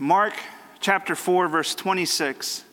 Mark chapter 4, verse 26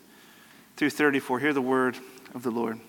through 34. Hear the word of the Lord.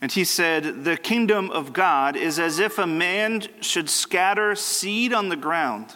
And he said, The kingdom of God is as if a man should scatter seed on the ground.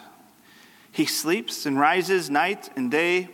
He sleeps and rises night and day,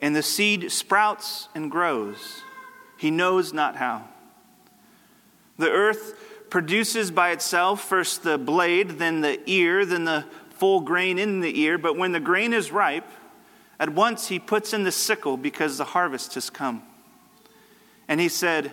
and the seed sprouts and grows. He knows not how. The earth produces by itself first the blade, then the ear, then the full grain in the ear. But when the grain is ripe, at once he puts in the sickle because the harvest has come. And he said,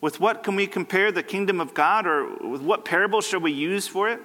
with what can we compare the kingdom of God, or with what parable shall we use for it?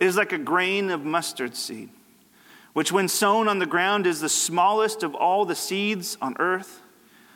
It is like a grain of mustard seed, which, when sown on the ground, is the smallest of all the seeds on earth.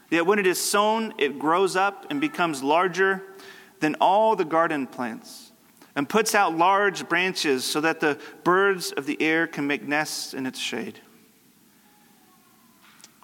Yet when it is sown, it grows up and becomes larger than all the garden plants, and puts out large branches so that the birds of the air can make nests in its shade.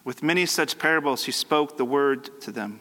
With many such parables, he spoke the word to them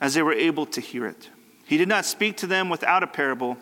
as they were able to hear it. He did not speak to them without a parable,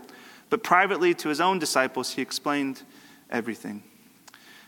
but privately to his own disciples he explained everything.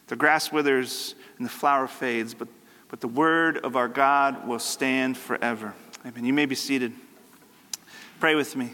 The grass withers and the flower fades, but, but the word of our God will stand forever. Amen. You may be seated. Pray with me.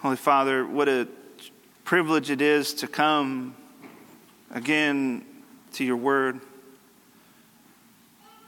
Holy Father, what a privilege it is to come again to your word.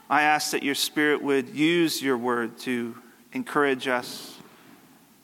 I ask that your Spirit would use your word to encourage us,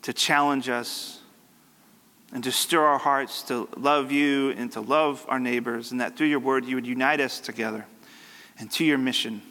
to challenge us, and to stir our hearts to love you and to love our neighbors, and that through your word you would unite us together and to your mission.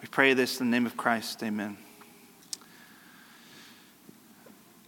We pray this in the name of Christ. Amen.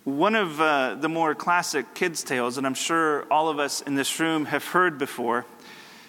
One of uh, the more classic kids' tales, and I'm sure all of us in this room have heard before,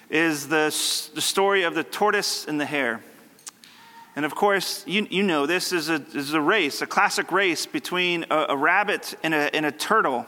is the, the story of the tortoise and the hare. And of course, you, you know this is a, is a race, a classic race between a, a rabbit and a, and a turtle.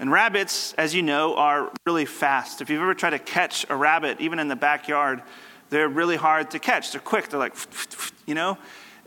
And rabbits, as you know, are really fast. If you've ever tried to catch a rabbit, even in the backyard, they're really hard to catch. They're quick. They're like, you know?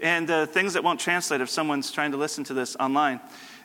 And uh, things that won't translate if someone's trying to listen to this online.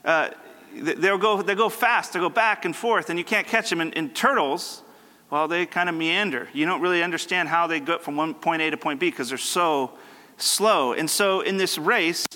Uh, they'll go, they go fast. They go back and forth, and you can't catch them. And, and turtles, well, they kind of meander. You don't really understand how they go from one point A to point B because they're so slow. And so in this race,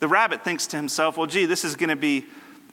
the rabbit thinks to himself, well, gee, this is going to be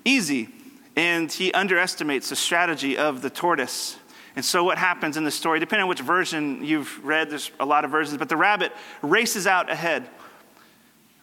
easy. And he underestimates the strategy of the tortoise. And so, what happens in the story, depending on which version you've read, there's a lot of versions, but the rabbit races out ahead,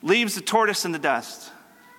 leaves the tortoise in the dust.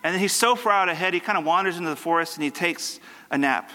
And then he's so far out ahead, he kind of wanders into the forest and he takes a nap.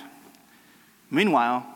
Meanwhile,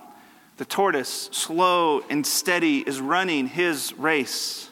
the tortoise, slow and steady, is running his race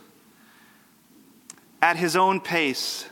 at his own pace,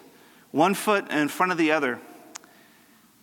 one foot in front of the other.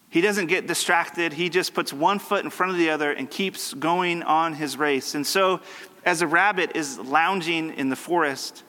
He doesn't get distracted. He just puts one foot in front of the other and keeps going on his race. And so, as a rabbit is lounging in the forest,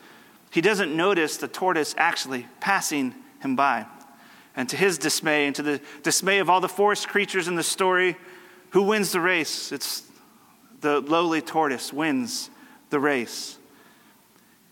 he doesn't notice the tortoise actually passing him by. And to his dismay, and to the dismay of all the forest creatures in the story, who wins the race? It's the lowly tortoise wins the race.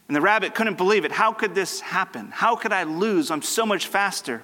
And the rabbit couldn't believe it. How could this happen? How could I lose? I'm so much faster.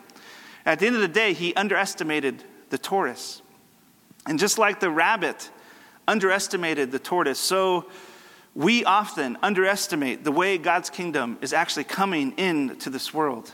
At the end of the day, he underestimated the tortoise. And just like the rabbit underestimated the tortoise, so we often underestimate the way God's kingdom is actually coming into this world.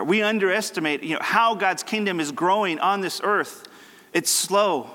We underestimate you know, how God's kingdom is growing on this earth. It's slow,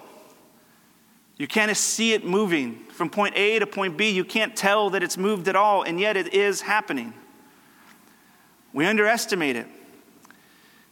you can't see it moving from point A to point B. You can't tell that it's moved at all, and yet it is happening. We underestimate it.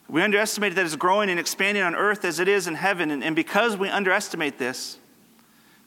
We underestimate that it's growing and expanding on earth as it is in heaven. And, and because we underestimate this,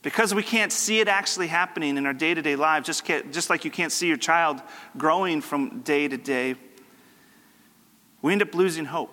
because we can't see it actually happening in our day to day lives, just, just like you can't see your child growing from day to day, we end up losing hope.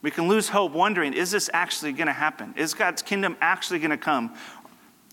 We can lose hope wondering, is this actually going to happen? Is God's kingdom actually going to come?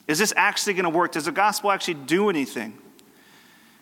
Is this actually going to work? Does the gospel actually do anything?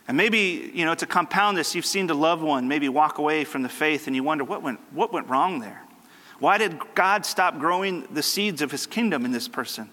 And maybe, you know, to compound this, you've seen the loved one maybe walk away from the faith and you wonder what went, what went wrong there? Why did God stop growing the seeds of his kingdom in this person?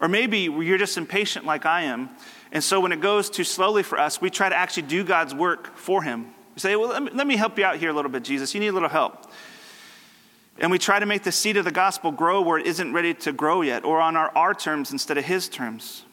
Or maybe you're just impatient like I am. And so when it goes too slowly for us, we try to actually do God's work for him. We say, well, let me, help you out here a little bit, Jesus. You need a little help. And we try to make the seed of the gospel grow where it isn't ready to grow yet, or on our, our terms instead of his terms.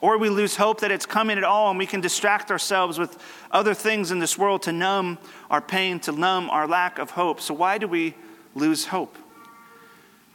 Or we lose hope that it's coming at all and we can distract ourselves with other things in this world to numb our pain, to numb our lack of hope. So, why do we lose hope?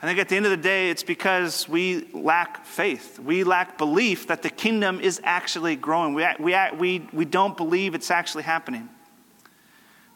I think at the end of the day, it's because we lack faith. We lack belief that the kingdom is actually growing. We, we, we, we don't believe it's actually happening.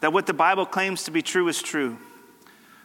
That what the Bible claims to be true is true.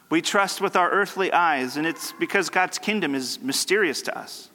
We trust with our earthly eyes, and it's because God's kingdom is mysterious to us.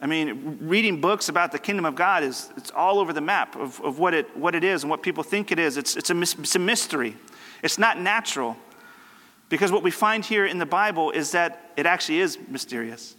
I mean, reading books about the kingdom of God is it's all over the map of, of what, it, what it is and what people think it is. It's, it's, a, it's a mystery. It's not natural. Because what we find here in the Bible is that it actually is mysterious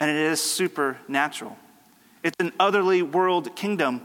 and it is supernatural. It's an otherly world kingdom.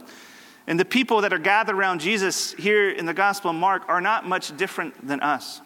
And the people that are gathered around Jesus here in the Gospel of Mark are not much different than us.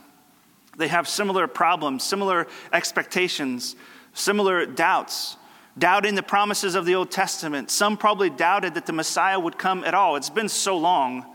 They have similar problems, similar expectations, similar doubts, doubting the promises of the Old Testament. Some probably doubted that the Messiah would come at all. It's been so long.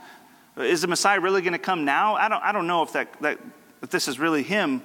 Is the Messiah really going to come now? I don't, I don't know if that, that that this is really him.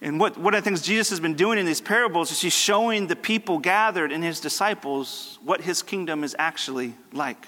And what, one of the things Jesus has been doing in these parables is he's showing the people gathered in his disciples what his kingdom is actually like.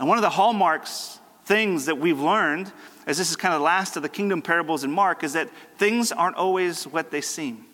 And one of the hallmarks, things that we've learned, as this is kind of the last of the kingdom parables in Mark, is that things aren't always what they seem.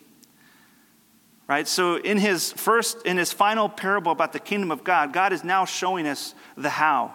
Right? So in his first, in his final parable about the kingdom of God, God is now showing us the how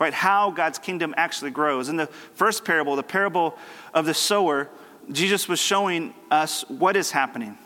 right? How God's kingdom actually grows. In the first parable, the parable of the sower, Jesus was showing us what is happening,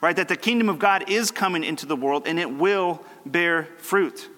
right? That the kingdom of God is coming into the world and it will bear fruit.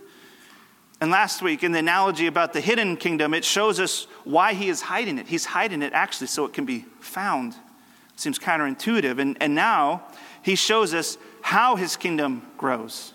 And last week, in the analogy about the hidden kingdom, it shows us why he is hiding it. He's hiding it actually so it can be found. It seems counterintuitive. And, and now he shows us how his kingdom grows.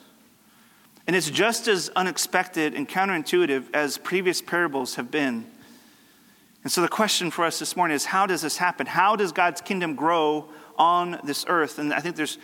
And it's just as unexpected and counterintuitive as previous parables have been. And so the question for us this morning is how does this happen? How does God's kingdom grow on this earth? And I think there's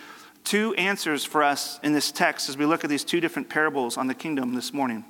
two answers for us in this text as we look at these two different parables on the kingdom this morning.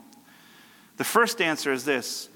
The first answer is this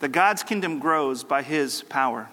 that God's kingdom grows by his power.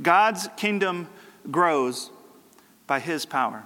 God's kingdom grows by his power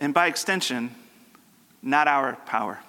and by extension, not our power.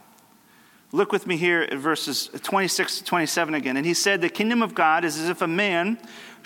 Look with me here at verses 26 to 27 again. And he said, The kingdom of God is as if a man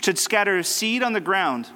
should scatter seed on the ground.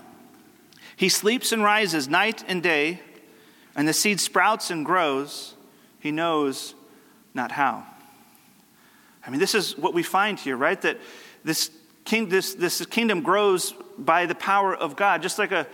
He sleeps and rises night and day, and the seed sprouts and grows. He knows not how. I mean, this is what we find here, right? That this, king, this, this kingdom grows by the power of God, just like a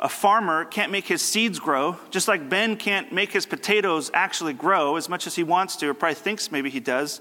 a farmer can't make his seeds grow, just like Ben can't make his potatoes actually grow as much as he wants to, or probably thinks maybe he does.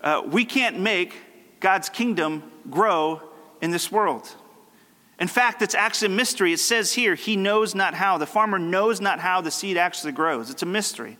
Uh, we can't make God's kingdom grow in this world. In fact, it's actually a mystery. It says here, he knows not how. The farmer knows not how the seed actually grows. It's a mystery.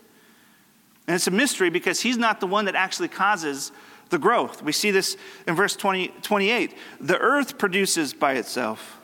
And it's a mystery because he's not the one that actually causes the growth. We see this in verse 20, 28. The earth produces by itself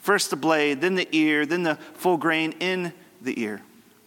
First the blade, then the ear, then the full grain in the ear.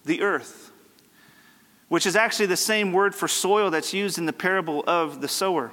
The earth, which is actually the same word for soil that's used in the parable of the sower.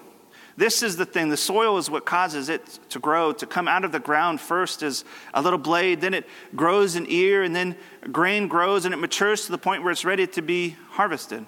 This is the thing. The soil is what causes it to grow, to come out of the ground first as a little blade, then it grows an ear, and then grain grows and it matures to the point where it's ready to be harvested.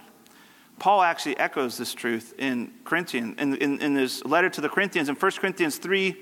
Paul actually echoes this truth in Corinthians, in, in, in his letter to the Corinthians, in 1 Corinthians 3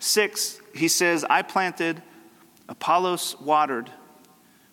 6, he says, I planted, Apollos watered,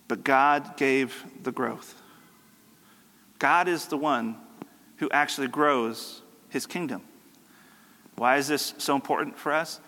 but God gave the growth. God is the one who actually grows his kingdom. Why is this so important for us?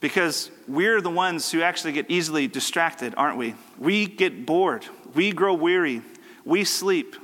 Because we're the ones who actually get easily distracted, aren't we? We get bored. We grow weary. We sleep.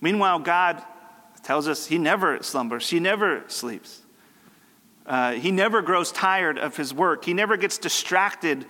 Meanwhile, God tells us he never slumbers, he never sleeps. Uh, he never grows tired of his work. He never gets distracted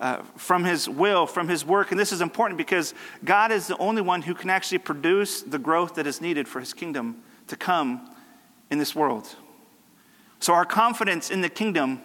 uh, from his will, from his work. And this is important because God is the only one who can actually produce the growth that is needed for his kingdom to come in this world. So our confidence in the kingdom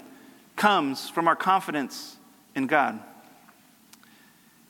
comes from our confidence in God.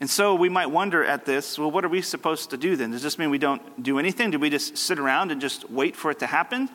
And so we might wonder at this well, what are we supposed to do then? Does this mean we don't do anything? Do we just sit around and just wait for it to happen?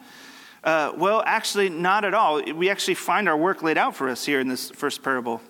Uh, well, actually, not at all. We actually find our work laid out for us here in this first parable.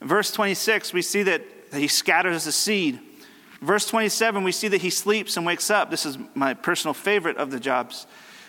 In verse 26, we see that he scatters the seed. Verse 27, we see that he sleeps and wakes up. This is my personal favorite of the jobs.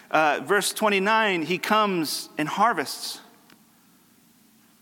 Uh, verse 29, he comes and harvests.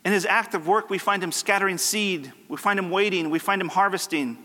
In his act of work, we find him scattering seed, we find him waiting, we find him harvesting.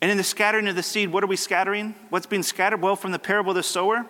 And in the scattering of the seed, what are we scattering? What's being scattered? Well, from the parable of the sower,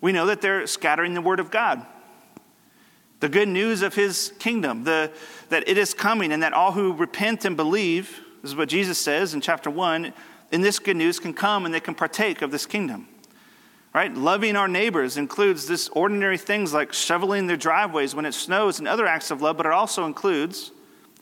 we know that they're scattering the word of God. The good news of his kingdom, the, that it is coming, and that all who repent and believe, this is what Jesus says in chapter 1, in this good news can come and they can partake of this kingdom. Right? Loving our neighbors includes this ordinary things like shoveling their driveways when it snows and other acts of love, but it also includes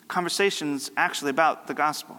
conversations actually about the gospel.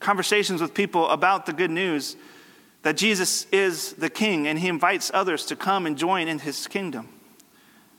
Conversations with people about the good news that Jesus is the king and he invites others to come and join in his kingdom.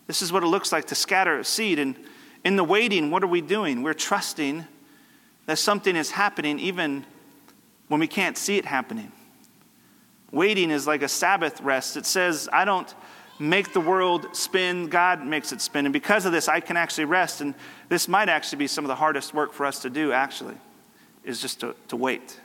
This is what it looks like to scatter seed. And in the waiting, what are we doing? We're trusting that something is happening even when we can't see it happening. Waiting is like a Sabbath rest. It says, I don't make the world spin, God makes it spin. And because of this, I can actually rest. And this might actually be some of the hardest work for us to do, actually, is just to, to wait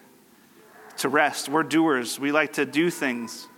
to rest. We're doers, we like to do things.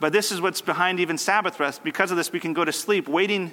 But this is what's behind even Sabbath rest. Because of this, we can go to sleep. Waiting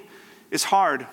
is hard.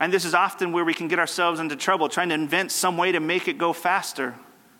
And this is often where we can get ourselves into trouble, trying to invent some way to make it go faster.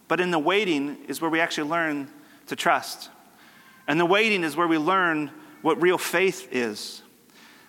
But in the waiting is where we actually learn to trust. And the waiting is where we learn what real faith is.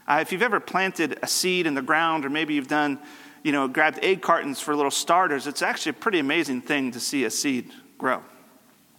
Uh, if you've ever planted a seed in the ground, or maybe you've done, you know, grabbed egg cartons for little starters, it's actually a pretty amazing thing to see a seed grow.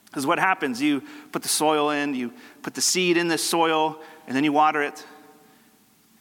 Because what happens, you put the soil in, you put the seed in the soil, and then you water it,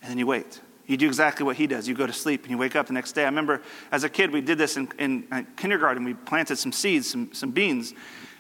and then you wait. You do exactly what he does. You go to sleep and you wake up the next day. I remember as a kid, we did this in, in, in kindergarten. We planted some seeds, some, some beans.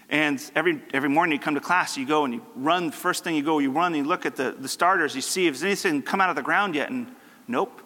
And every, every morning you come to class, you go and you run. First thing you go, you run and you look at the, the starters, you see if anything come out of the ground yet. And nope.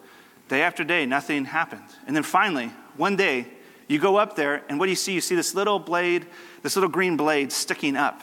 Day after day, nothing happened. And then finally, one day, you go up there, and what do you see? You see this little blade, this little green blade sticking up.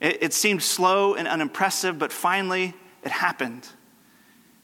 It, it seemed slow and unimpressive, but finally it happened.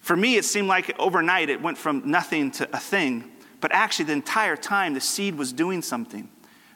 For me, it seemed like overnight it went from nothing to a thing, but actually, the entire time the seed was doing something.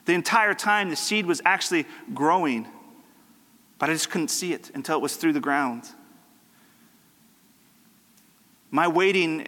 The entire time the seed was actually growing, but I just couldn't see it until it was through the ground. My waiting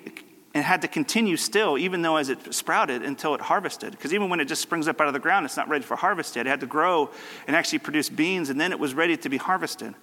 and had to continue still, even though as it sprouted until it harvested. Because even when it just springs up out of the ground, it's not ready for harvest yet. It had to grow and actually produce beans, and then it was ready to be harvested.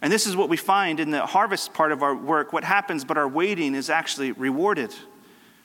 And this is what we find in the harvest part of our work. What happens, but our waiting is actually rewarded,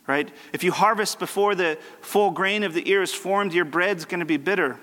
right? If you harvest before the full grain of the ear is formed, your bread's going to be bitter.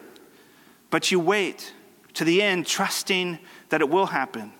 But you wait to the end, trusting that it will happen.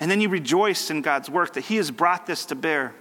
And then you rejoice in God's work that He has brought this to bear.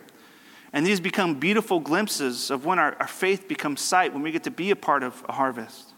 And these become beautiful glimpses of when our, our faith becomes sight, when we get to be a part of a harvest.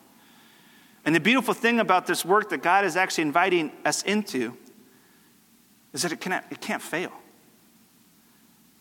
And the beautiful thing about this work that God is actually inviting us into is that it, cannot, it can't fail.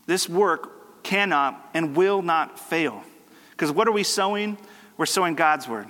This work cannot and will not fail. Because what are we sowing? We're sowing God's word.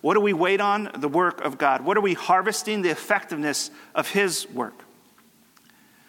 What do we wait on? The work of God. What are we harvesting? The effectiveness of His work.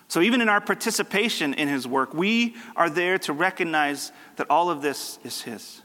So, even in our participation in his work, we are there to recognize that all of this is his.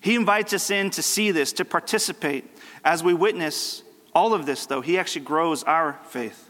He invites us in to see this, to participate. As we witness all of this, though, he actually grows our faith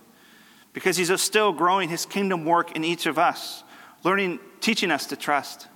because he's still growing his kingdom work in each of us, learning, teaching us to trust,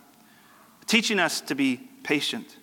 teaching us to be patient,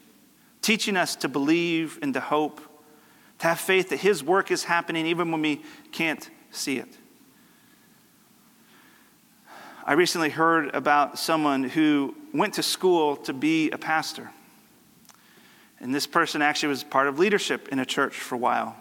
teaching us to believe and to hope, to have faith that his work is happening even when we can't see it. I recently heard about someone who went to school to be a pastor. And this person actually was part of leadership in a church for a while.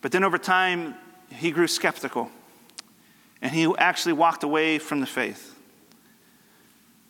But then over time, he grew skeptical. And he actually walked away from the faith.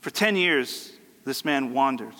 For 10 years, this man wandered,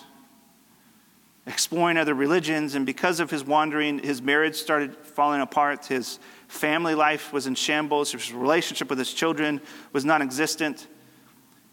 exploring other religions. And because of his wandering, his marriage started falling apart. His family life was in shambles, his relationship with his children was non existent.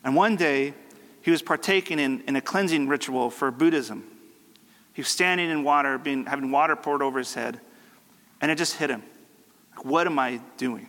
And one day, he was partaking in, in a cleansing ritual for Buddhism. He was standing in water, being, having water poured over his head, and it just hit him. What am I doing?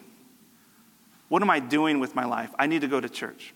What am I doing with my life? I need to go to church.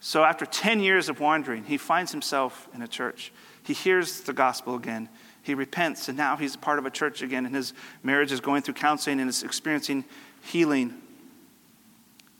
So, after 10 years of wandering, he finds himself in a church. He hears the gospel again. He repents, and now he's part of a church again, and his marriage is going through counseling and is experiencing healing.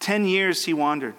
10 years he wandered.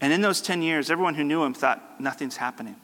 And in those 10 years, everyone who knew him thought nothing's happening.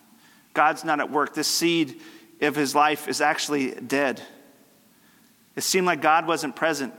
God's not at work. This seed of his life is actually dead. It seemed like God wasn't present.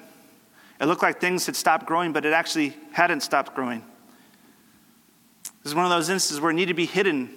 It looked like things had stopped growing, but it actually hadn't stopped growing. This is one of those instances where it needed to be hidden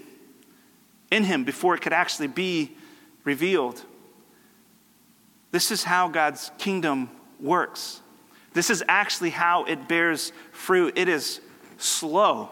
in him before it could actually be revealed. This is how God's kingdom works. This is actually how it bears fruit. It is slow.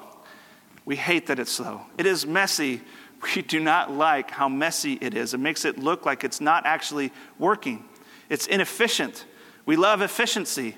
We hate that it's slow. It is messy. We do not like how messy it is. It makes it look like it's not actually working. It's inefficient. We love efficiency,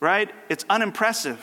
right? It's unimpressive,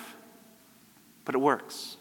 but it works.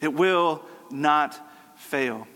It will not fail.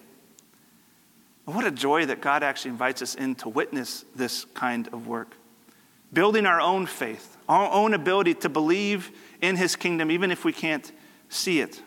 What a joy that God actually invites us in to witness this kind of work. Building our own faith, our own ability to believe in His kingdom, even if we can't see it.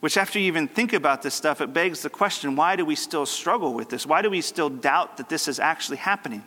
Which, after you even think about this stuff, it begs the question why do we still struggle with this? Why do we still doubt that this is actually happening?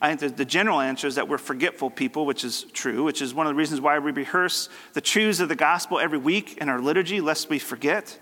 I think the, the general answer is that we're forgetful people, which is true, which is one of the reasons why we rehearse the truths of the gospel every week in our liturgy, lest we forget.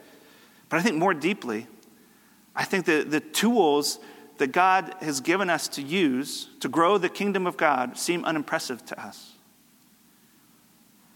But I think more deeply, I think that the tools that God has given us to use to grow the kingdom of God seem unimpressive to us.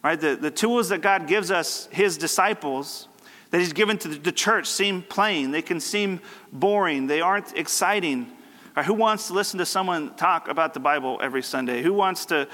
Right? The, the tools that God gives us, his disciples, that he's given to the church seem plain. They can seem boring. They aren't exciting. Right? Who wants to listen to someone talk about the Bible every Sunday? Who wants to,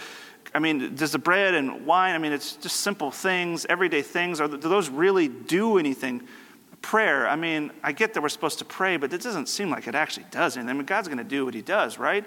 I mean, does the bread and wine, I mean, it's just simple things, everyday things. Are, do those really do anything? Prayer, I mean, I get that we're supposed to pray, but it doesn't seem like it actually does anything. I mean, God's going to do what he does, right?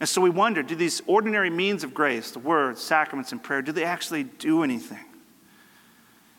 And so we wonder do these ordinary means of grace, the word, sacraments, and prayer, do they actually do anything?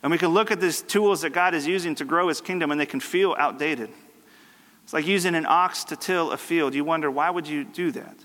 And we can look at these tools that God is using to grow his kingdom and they can feel outdated. It's like using an ox to till a field. You wonder, why would you do that?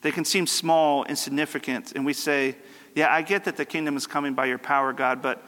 They can seem small, insignificant, and we say, Yeah, I get that the kingdom is coming by your power, God, but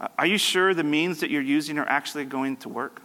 uh, are you sure the means that you're using are actually going to work?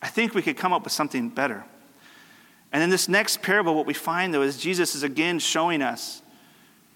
I think we could come up with something better. And in this next parable, what we find, though, is Jesus is again showing us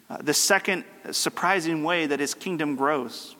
uh, the second surprising way that his kingdom grows.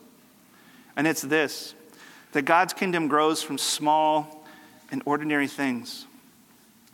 And it's this that God's kingdom grows from small and ordinary things.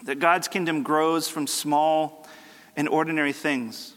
That God's kingdom grows from small and ordinary things.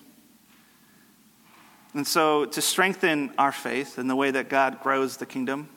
And so, to strengthen our faith in the way that God grows the kingdom,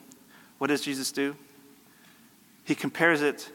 what does Jesus do? He compares it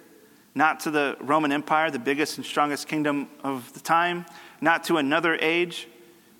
not to the Roman Empire, the biggest and strongest kingdom of the time, not to another age,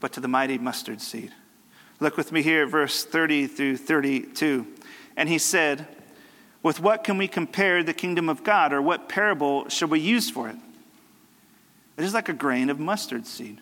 but to the mighty mustard seed. Look with me here verse 30 through 32. And he said, With what can we compare the kingdom of God, or what parable shall we use for it? It is like a grain of mustard seed,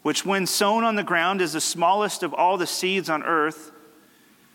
which when sown on the ground is the smallest of all the seeds on earth.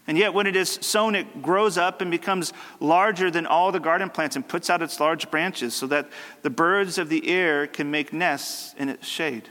And yet, when it is sown, it grows up and becomes larger than all the garden plants and puts out its large branches so that the birds of the air can make nests in its shade.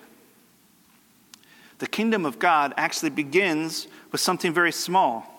The kingdom of God actually begins with something very small.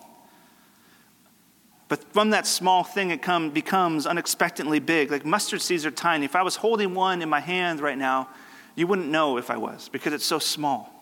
But from that small thing, it come, becomes unexpectedly big. Like mustard seeds are tiny. If I was holding one in my hand right now, you wouldn't know if I was because it's so small.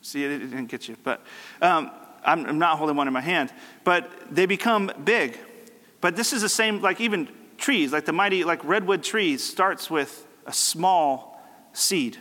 See, it didn't get you. But um, I'm, I'm not holding one in my hand, but they become big. But this is the same, like even trees, like the mighty, like redwood trees, starts with a small seed.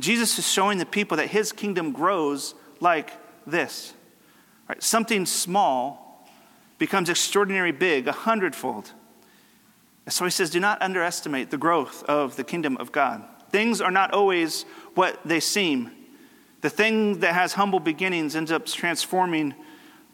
Jesus is showing the people that his kingdom grows like this. Right? Something small becomes extraordinary big, a hundredfold. So he says, do not underestimate the growth of the kingdom of God. Things are not always what they seem. The thing that has humble beginnings ends up transforming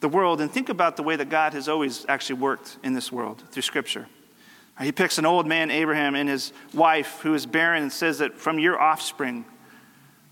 the world. And think about the way that God has always actually worked in this world through Scripture. He picks an old man, Abraham, and his wife, who is barren, and says that from your offspring,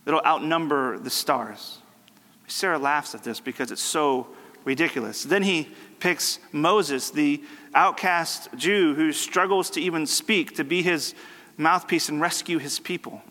it'll outnumber the stars. Sarah laughs at this because it's so ridiculous. Then he picks Moses, the outcast Jew who struggles to even speak, to be his mouthpiece and rescue his people.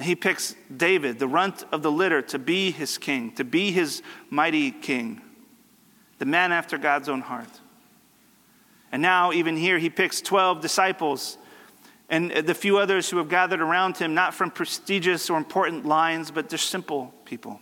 He picks David, the runt of the litter, to be his king, to be his mighty king, the man after God's own heart. And now, even here, he picks 12 disciples and the few others who have gathered around him, not from prestigious or important lines, but just simple people.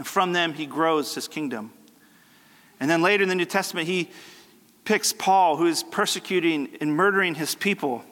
And from them, he grows his kingdom. And then later in the New Testament, he picks Paul, who is persecuting and murdering his people,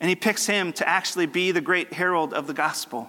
and he picks him to actually be the great herald of the gospel.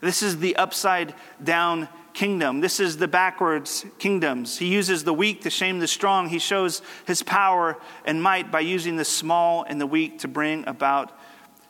This is the upside down kingdom. This is the backwards kingdoms. He uses the weak to shame the strong. He shows his power and might by using the small and the weak to bring about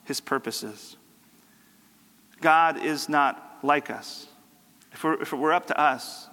his purposes. God is not like us. If, if it were up to us,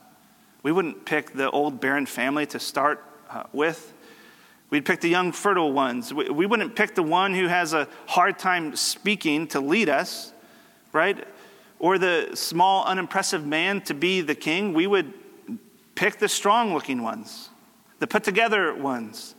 we wouldn't pick the old barren family to start uh, with. We'd pick the young, fertile ones. We, we wouldn't pick the one who has a hard time speaking to lead us, right? or the small, unimpressive man to be the king, we would pick the strong looking ones, the put together ones,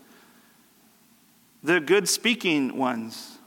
the good speaking ones.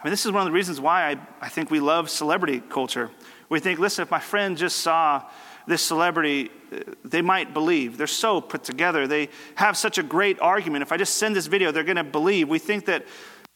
I mean, this is one of the reasons why I, I think we love celebrity culture. We think, listen, if my friend just saw this celebrity, uh, they might believe. They're so put together. They have such a great argument. If I just send this video, they're going to believe. We think that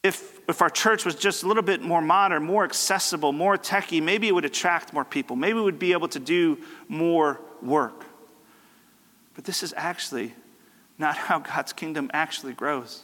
if, if our church was just a little bit more modern, more accessible, more techy, maybe it would attract more people. Maybe we would be able to do more work. But this is actually not how God's kingdom actually grows.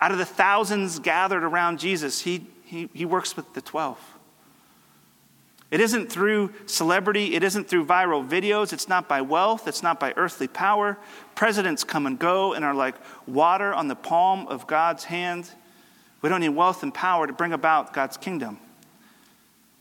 Out of the thousands gathered around Jesus, he, he, he works with the 12. It isn't through celebrity, it isn't through viral videos, it's not by wealth, it's not by earthly power. Presidents come and go and are like water on the palm of God's hand. We don't need wealth and power to bring about God's kingdom.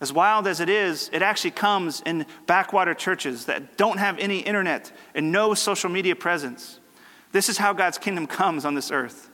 As wild as it is, it actually comes in backwater churches that don't have any internet and no social media presence. This is how God's kingdom comes on this earth.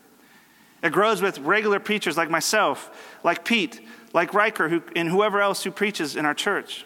It grows with regular preachers like myself, like Pete, like Riker, who, and whoever else who preaches in our church.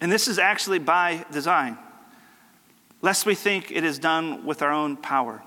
And this is actually by design, lest we think it is done with our own power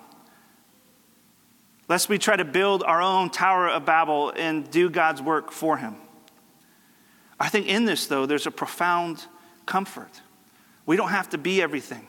lest we try to build our own Tower of Babel and do God's work for Him. I think in this, though, there's a profound comfort. We don't have to be everything.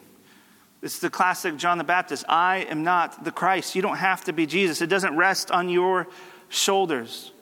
It's the classic John the Baptist I am not the Christ. You don't have to be Jesus. It doesn't rest on your shoulders,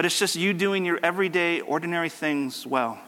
but it's just you doing your everyday, ordinary things well.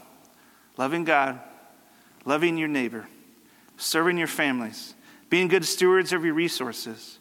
Loving God, loving your neighbor, serving your families, being good stewards of your resources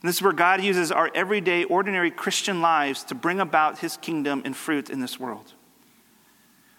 and this is where God uses our everyday, ordinary Christian lives to bring about his kingdom and fruit in this world.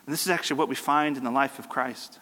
And this is actually what we find in the life of Christ.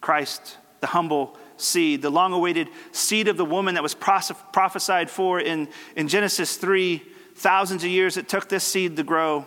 Christ, the humble seed, the long awaited seed of the woman that was prophesied for in, in Genesis 3, thousands of years it took this seed to grow.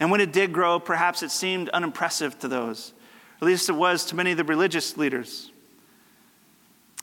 And when it did grow, perhaps it seemed unimpressive to those. At least it was to many of the religious leaders.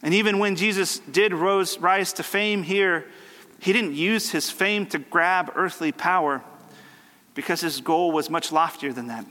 And even when Jesus did rose, rise to fame here, he didn't use his fame to grab earthly power because his goal was much loftier than that.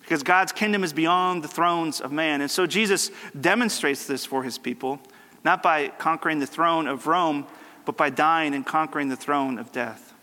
Because God's kingdom is beyond the thrones of man. And so Jesus demonstrates this for his people, not by conquering the throne of Rome, but by dying and conquering the throne of death.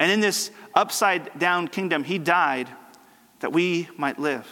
And in this upside down kingdom, he died that we might live.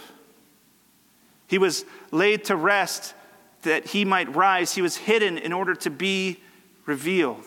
He was laid to rest that he might rise, he was hidden in order to be revealed,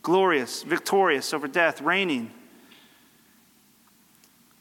glorious, victorious over death, reigning.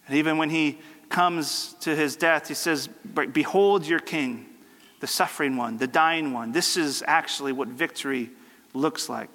And even when he comes to his death, he says, Behold your king, the suffering one, the dying one. This is actually what victory looks like.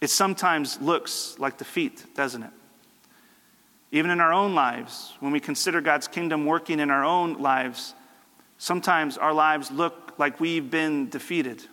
It sometimes looks like defeat, doesn't it? Even in our own lives, when we consider God's kingdom working in our own lives, Sometimes our lives look like we've been defeated.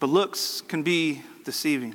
But looks can be deceiving.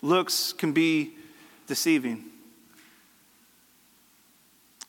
Looks can be deceiving.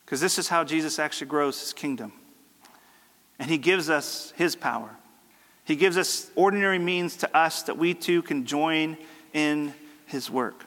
Because this is how Jesus actually grows his kingdom. And he gives us his power. He gives us ordinary means to us that we too can join in his work.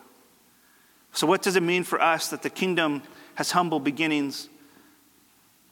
So, what does it mean for us that the kingdom has humble beginnings?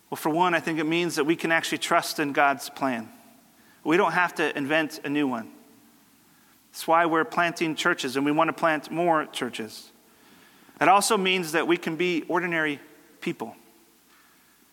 Well, for one, I think it means that we can actually trust in God's plan. We don't have to invent a new one. That's why we're planting churches and we want to plant more churches. It also means that we can be ordinary people.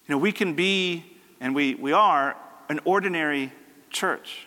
You know, we can be, and we, we are, an ordinary church.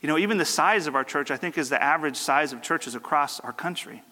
You know, even the size of our church, I think, is the average size of churches across our country.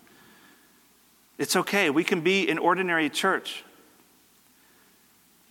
It's okay. We can be an ordinary church.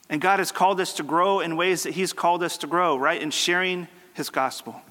And God has called us to grow in ways that He's called us to grow, right? In sharing His gospel.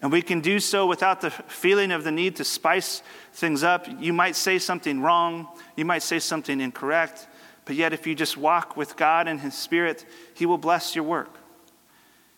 And we can do so without the feeling of the need to spice things up. You might say something wrong, you might say something incorrect, but yet if you just walk with God and His Spirit, He will bless your work.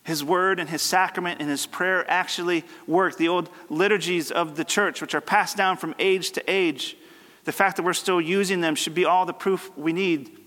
His word and his sacrament and his prayer actually work. The old liturgies of the church, which are passed down from age to age, the fact that we're still using them should be all the proof we need.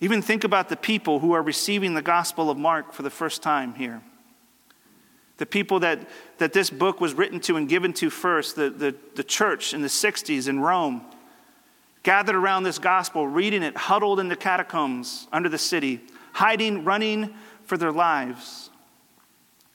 Even think about the people who are receiving the Gospel of Mark for the first time here. The people that, that this book was written to and given to first, the, the, the church in the 60s in Rome, gathered around this gospel, reading it, huddled in the catacombs under the city, hiding, running for their lives,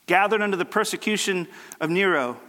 gathered under the persecution of Nero.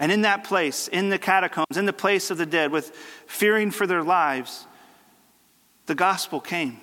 And in that place, in the catacombs, in the place of the dead, with fearing for their lives, the gospel came.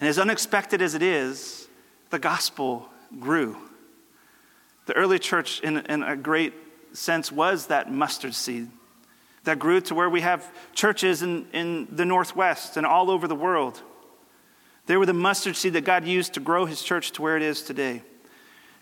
And as unexpected as it is, the gospel grew. The early church, in, in a great sense, was that mustard seed that grew to where we have churches in, in the Northwest and all over the world. They were the mustard seed that God used to grow his church to where it is today.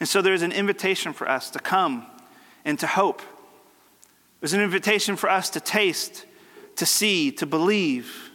And so there's an invitation for us to come and to hope. There's an invitation for us to taste, to see, to believe.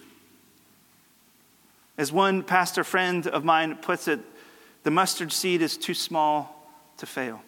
As one pastor friend of mine puts it, the mustard seed is too small to fail.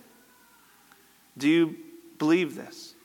Do you believe this?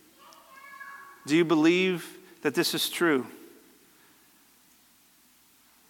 Do you believe that this is true?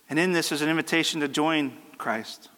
And in this is an invitation to join Christ,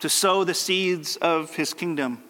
to sow the seeds of his kingdom,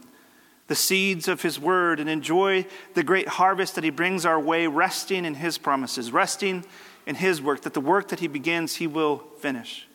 the seeds of his word, and enjoy the great harvest that he brings our way, resting in his promises, resting in his work, that the work that he begins, he will finish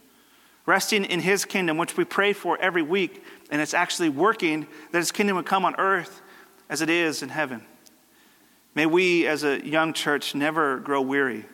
resting in his kingdom, which we pray for every week, and it's actually working, that his kingdom would come on earth as it is in heaven. May we, as a young church, never grow weary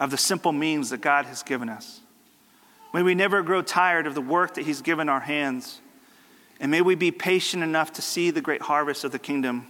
of the simple means that God has given us. May we never grow tired of the work that he's given our hands. And may we be patient enough to see the great harvest of the kingdom,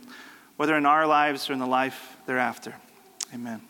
whether in our lives or in the life thereafter. Amen.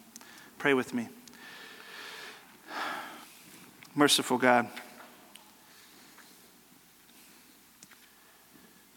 Pray with me. Merciful God.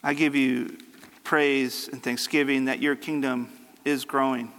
I give you praise and thanksgiving that your kingdom is growing,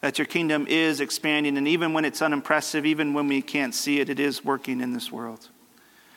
that your kingdom is expanding, and even when it's unimpressive, even when we can't see it, it is working in this world.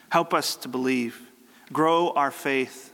Help us to believe, grow our faith,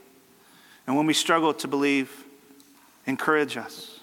and when we struggle to believe, encourage us,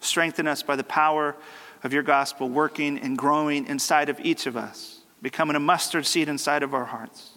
strengthen us by the power of your gospel working and growing inside of each of us, becoming a mustard seed inside of our hearts.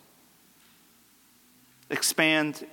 Expand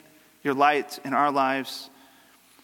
your light in our lives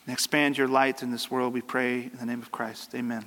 and expand your light in this world, we pray in the name of Christ. Amen.